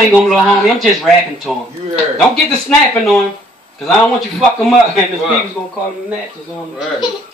ain't gonna little homie. I'm just rapping to him. Don't get the snapping on him. Cause I don't want you to fuck him up and the Right. people's gonna call him natches on him. Right.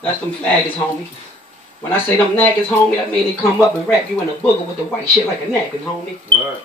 That's them faggots, homie. When I say them naggers, homie, that mean they come up and rap you in a booger with the white shit like a napping, homie. Right.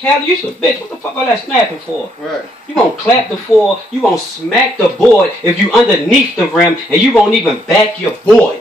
Callie, you some bitch. What the fuck all that snapping for? Right. You gonna clap the floor, you gonna smack the board if you underneath the rim, and you won't even back your board.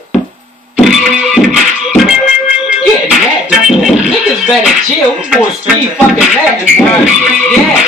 Chill. We going Steve fucking boy. Yeah.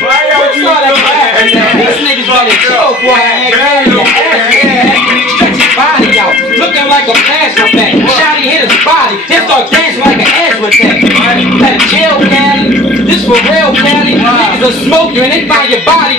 Why y'all What's all that? These niggas better chill, boy. I ain't your ass, man. Stretch his body out, looking like a plasma bag. Shotty hit his body, then start dancing like an asthma attack. Better chill, Cali. This for real, Cali. Niggas are smoking and they find your body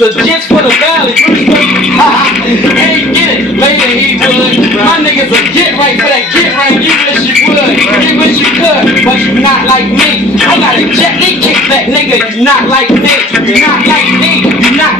rooster. Jets for the valley. Hey, get it. Later he would. My niggas will get right for that get right. You wish you would. You wish you could, but you not like me. I got a Jet Li kickback, nigga. You not like me. You not like me. You not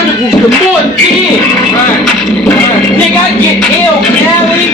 furnaces, the more dead. Right. Right. Nigga, I get ill, Cali.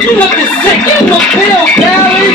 You looking sick, you look ill, Cali.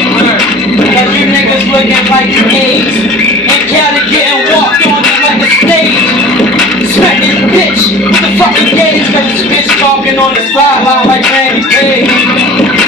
And you niggas looking like AIDS. And Cali getting walked on like a stage. Smack this bitch with the fucking gauge. Got this bitch talking on the sideline like Randy Page.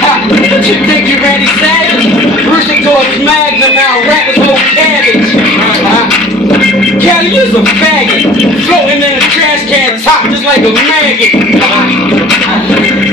Ha, what you think you Randy Savage? Bruising towards Magnum now, rappers whole cabbage. Ha. Cali, you's a faggot. Floating in a like a maggot.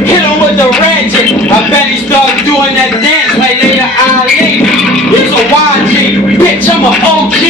Hit him with the ratchet. I bet he started doing that dance like Laila Ali. He's a YG. Bitch, I'm a OG.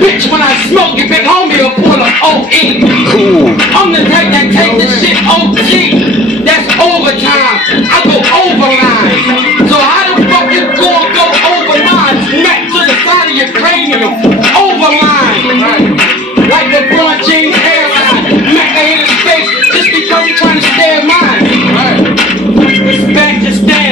Bitch, when I smoke, your big homie will pull a OE. Cool. I'm the type that take this shit OG. That's overtime. I go overline. So how the fuck you gonna go overline? Smack to the side of your cranium. Overline.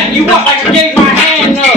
Slap you up like I gave my hand up.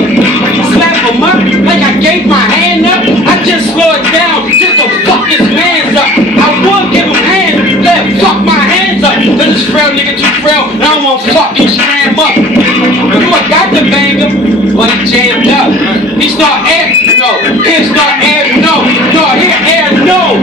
Slap him up like I gave my hand up. I just slow it down just to fuck his hands up. I would give him hands, let him fuck my hands up. This frail nigga too frail, and I don't want fucking scram up. You I got to bang him, but he jammed up. He start air, no. He start air, no. No, he air, no.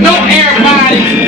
No air body.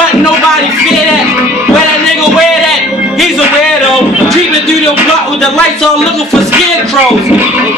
What? Nobody fear that. Where that nigga wear that? He's a weirdo. Creeping through the block with the lights on looking for scarecrows.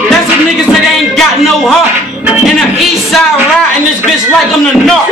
That's a nigga say they ain't got no heart. And the east side riding this bitch like I'm the north.